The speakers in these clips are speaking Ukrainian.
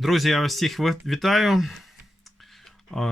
Друзі, я всіх вітаю.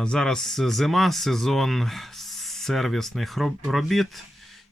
Зараз зима, сезон сервісних робіт.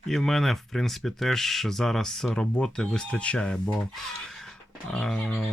І в мене, в принципі, теж зараз роботи вистачає, бо,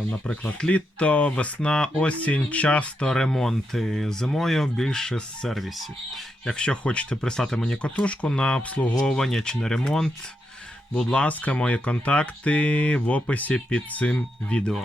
наприклад, літо, весна, осінь, часто ремонти зимою, більше сервісів. Якщо хочете прислати мені котушку на обслуговування чи на ремонт, будь ласка, мої контакти в описі під цим відео.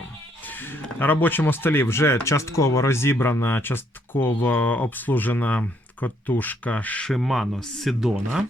На робочому столі вже частково розібрана, частково обслужена котушка Shimano Sidona.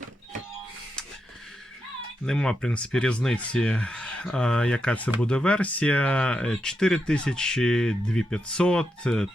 Нема, в принципі, різниці, е, яка це буде версія. Е, 4000, 2500, е,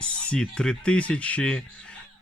C3000,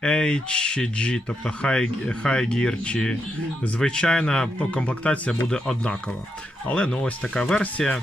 HG, тобто High, High Gear чи звичайна комплектація буде однакова. Але ну ось така версія.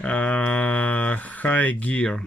Е, High Gear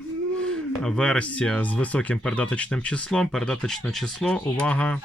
версія з високим передаточним числом. Передаточне число, увага.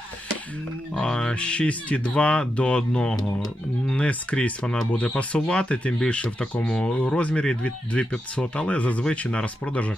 6,2 до 1. Не скрізь вона буде пасувати, тим більше в такому розмірі 2500, але зазвичай на розпродажах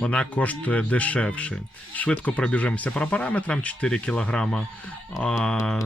вона коштує дешевше. Швидко пробіжимося по параметрам 4 кг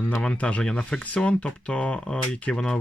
навантаження на фрикціон, тобто яке вона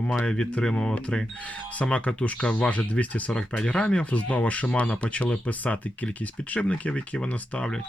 має відтримувати. Сама катушка важить 245 грамів. Знову Shimano почали писати кількість підшипників, які вони ставлять.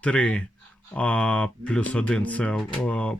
3 а, плюс один це,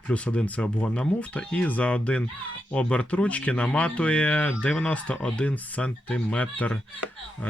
плюс один це обгонна муфта, і за один оберт ручки наматує 91 см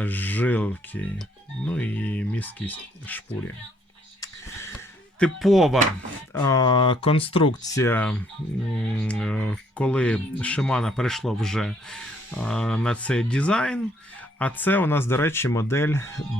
жилки. Ну і міськість шпулі. Типова а, конструкція, коли Shimano перейшло вже а, на цей дизайн. А це у нас, до речі, модель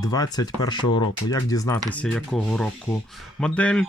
21-го року. Як дізнатися, якого року модель?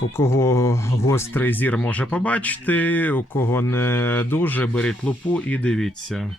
У кого гострий зір може побачити, у кого не дуже, беріть лупу і дивіться.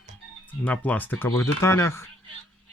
На пластикових деталях.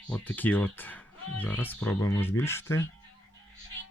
От такі от. Зараз спробуємо збільшити.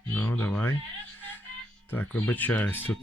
Ну, давай. Так, вибачаюсь тут.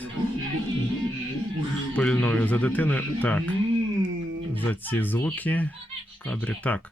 Пильною за дитиною. Так. За ці звуки кадрі. Так.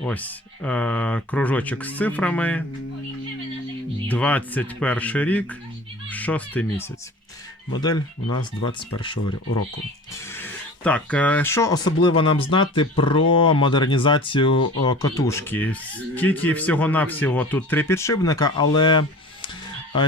Ось. Е, кружочок з цифрами. 21 рік, 6 місяць. Модель у нас 21 року. Так, е, що особливо нам знати про модернізацію катушки? Скільки всього-навсього тут три підшипника, але е,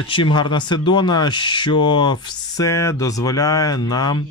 чим гарна Седона, що все дозволяє нам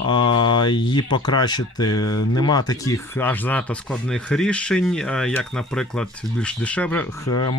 а, її покращити. Нема таких аж занадто складних рішень, е, як, наприклад, в більш дешевих е,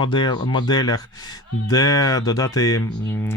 моделях, де додати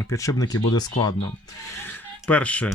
підшипники буде складно. Перше.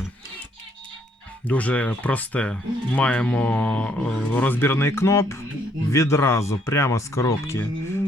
Дуже просте. Маємо е, розбірний кноп. Відразу, прямо з коробки,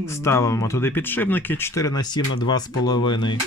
ставимо туди підшипники 4 на 7 на 2,5.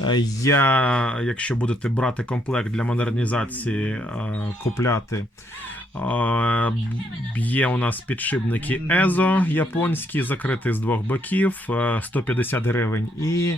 Е, Я, якщо будете брати комплект для модернізації, е, купляти. е, Є у нас підшипники EZO японські, закриті з двох боків, е, 150 гривень. І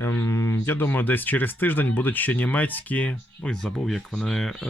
ем, я думаю, десь через тиждень будуть ще німецькі. Ой, забув, як вони е,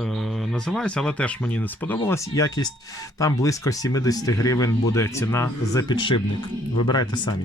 називаються, але теж мені не сподобалась якість. Там близько 70 гривень буде ціна за підшипник. Вибирайте самі.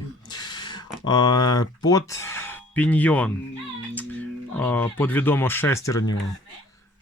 Е, Под піньйон, е, под відому шестерню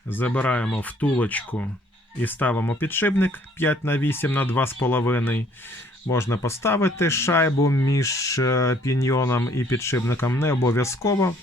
забираємо втулочку і ставимо підшипник 5 на 8 на 2,5. Можна поставити шайбу між е, піньйоном і підшипником, не обов'язково.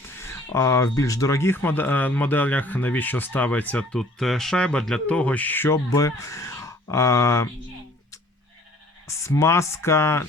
А в більш дорогих е, моделях навіщо ставиться тут е, шайба? Для того, щоб а, смазка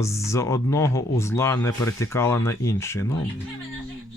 з одного узла не перетікала на інший. Ну,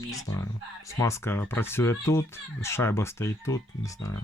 не знаю. Смазка працює тут, шайба стоїть тут, не знаю.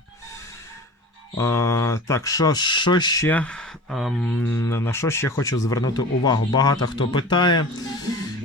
А, так, що, що ще? Ем, на що ще хочу звернути увагу? Багато хто питає.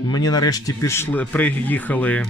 Мені нарешті пішли, приїхали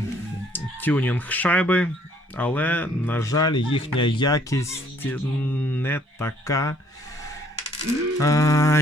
тюнінг шайби, але, на жаль, їхня якість не така.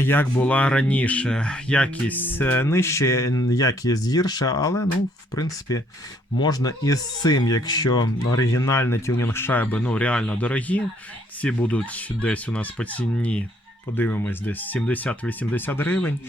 Як була раніше. Якість е, нижче, якість гірша, але, ну, в принципі, можна і з цим, якщо оригінальні тюнінг шайби ну, реально дорогі, ці будуть десь у нас по ціні Подивимось, десь 70-80 гривень.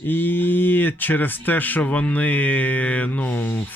І через те, що вони ну,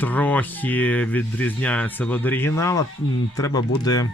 трохи відрізняються від оригіналу, треба буде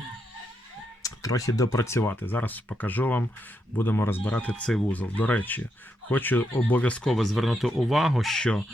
трохи допрацювати. Зараз покажу вам, будемо розбирати цей вузол. До речі, хочу обов'язково звернути увагу, що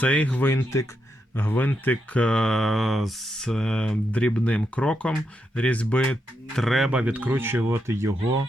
цей гвинтик, гвинтик е, з е, дрібним кроком різьби, треба відкручувати його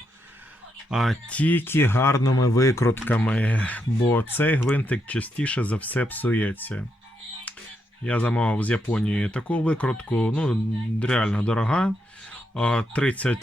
а тільки гарними викрутками, бо цей гвинтик частіше за все псується. Я замовив з Японії таку викрутку, ну, реально дорога. А, 30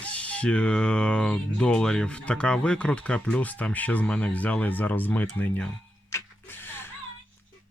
е, доларів така викрутка, плюс там ще з мене взяли за розмитнення.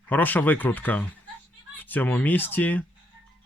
Хороша викрутка в цьому місті.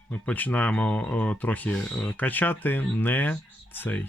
Ми починаємо о, трохи е, качати, не цей.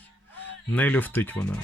Не люфтить вона.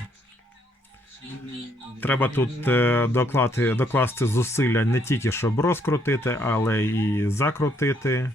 Треба тут е, доклати, докласти зусилля не тільки щоб розкрутити, але і закрутити.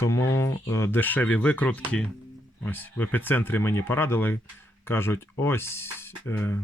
Тому е, дешеві викрутки. Ось в епіцентрі мені порадили. Кажуть, ось е,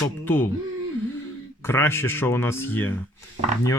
топ-тул. Краще, що у нас є.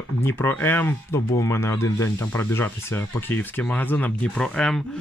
Дніпро М. Ну, був у мене один день там пробіжатися по київським магазинам. Дніпро М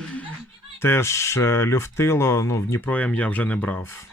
теж е, люфтило. Ну, в Дніпро М я вже не брав.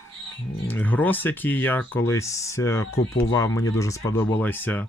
Грос, який я колись е, купував, мені дуже сподобалося.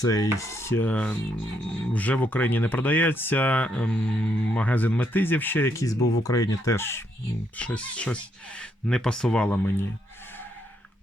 Цей е, вже в Україні не продається. Ем, Магазин метизів ще якийсь був в Україні, теж щось, щось не пасувало мені.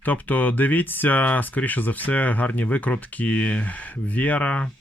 Тобто, дивіться, скоріше за все, гарні викрутки Вера.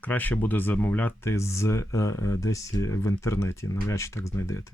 Краще буде замовляти з е, е, десь в інтернеті. Навряд чи так знайдете.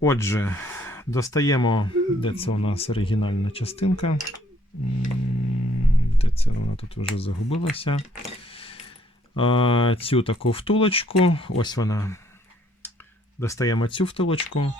Отже, достаємо, де це у нас оригінальна частинка. Де це вона тут вже загубилася. Цю таку втулочку. Ось вона. Достаємо цю втулочку,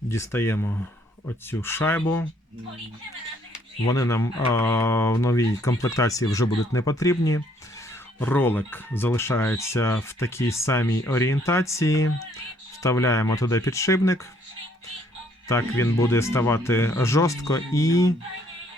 дістаємо оцю шайбу. Вони нам а, в новій комплектації вже будуть не потрібні. Ролик залишається в такій самій орієнтації. Вставляємо туди підшипник. Так він буде ставати жорстко і,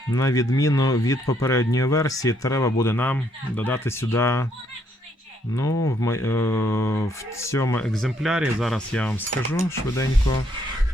на відміну від попередньої версії, треба буде нам додати сюди. Ну, в, мо- е, в цьому екземплярі зараз я вам скажу швиденько,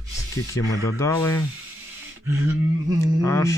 скільки ми додали. Аж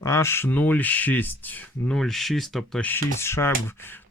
аж 0,6. 0,6, тобто 6 шайб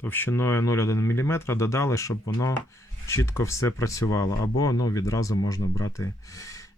товщиною 0,1 мм додали, щоб воно чітко все працювало. Або ну, відразу можна брати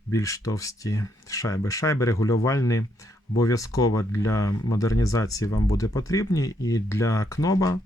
більш товсті шайби. Шайби регулювальні обов'язково для модернізації вам буде потрібні, і для кноба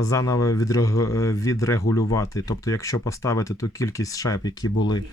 заново відрегулювати. Тобто, якщо поставити ту кількість шайб, які були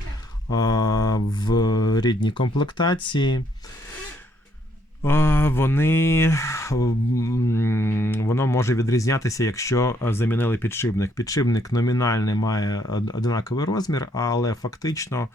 в рідній комплектації, вони воно може відрізнятися, якщо замінили підшипник. Підшипник номінальний має однаковий розмір, але фактично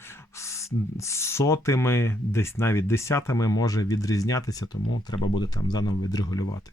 сотими, десь навіть десятими може відрізнятися, тому треба буде там заново відрегулювати.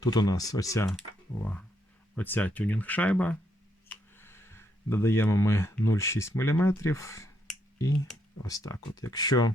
Тут у нас оця, оця тюнінг шайба. Додаємо ми 0,6 мм. І ось так. от. Якщо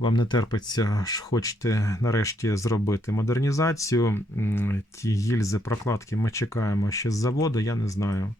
вам не терпиться, хочете нарешті зробити модернізацію. Ті гільзи прокладки ми чекаємо ще з заводу. Я не знаю,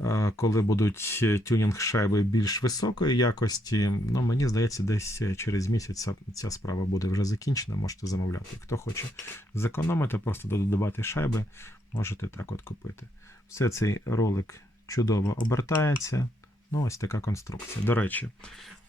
е, коли будуть тюнінг шайби більш високої якості. Ну, мені здається, десь через місяць ця справа буде вже закінчена. Можете замовляти. Хто хоче зекономити, просто додавати шайби, можете так от купити. Все цей ролик чудово обертається. Ну, ось така конструкція. До речі,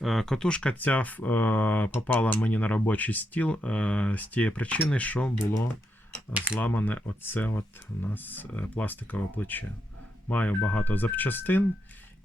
е, катушка ця е, попала мені на робочий стіл е, з тієї причини, що було зламане оце от у нас пластикове плече. Маю багато запчастин,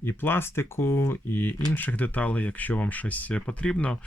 і пластику, і інших деталей. Якщо вам щось потрібно,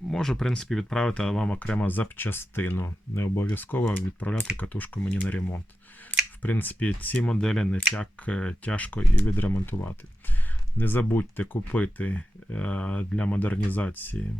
можу, в принципі, відправити вам окремо запчастину. Не обов'язково відправляти катушку мені на ремонт. В принципі, ці моделі не так е, тяжко і відремонтувати. Не забудьте купити е, для модернізації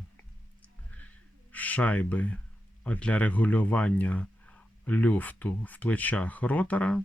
шайби для регулювання люфту в плечах ротора,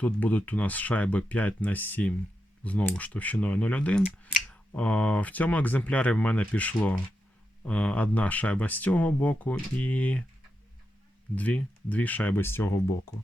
Тут будуть у нас шайби 5 на 7 знову ж товщиною 0,1. В цьому екземплярі в мене пішло е, одна шайба з цього боку і дві, дві шайби з цього боку.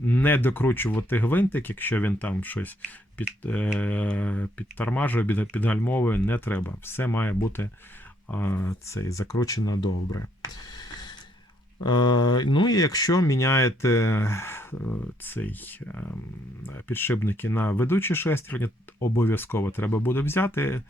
Не докручувати гвинтик, якщо він там щось під, е, підтормажує, під, підгальмовує, не треба. Все має бути а, цей, закручено добре. Е, ну і якщо міняєте е, цей ем, підшипники на ведучі шестерні, обов'язково треба буде взяти, е,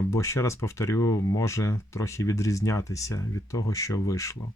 бо ще раз повторю, може трохи відрізнятися від того, що вийшло.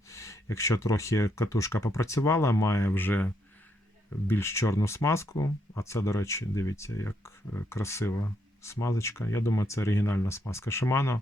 Якщо трохи катушка попрацювала, має вже більш чорну смазку, а це, до речі, дивіться, як е, красива смазочка. Я думаю, це оригінальна смазка Shimano.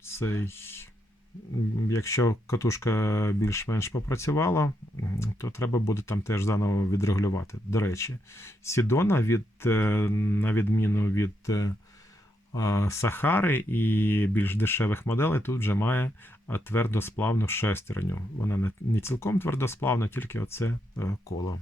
Цей, м, якщо катушка більш-менш попрацювала, то треба буде там теж заново відрегулювати. До речі, Сідона, від, е, на відміну від е, Сахари і більш дешевих моделей, тут вже має твердосплавну шестерню. Вона не, цілком твердосплавна, тільки оце е, коло.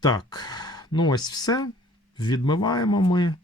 Так, ну ось все. Відмиваємо ми.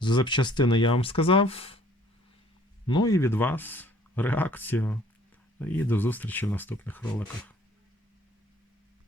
За запчастини я вам сказав. Ну і від вас реакцію. І до зустрічі в наступних роликах.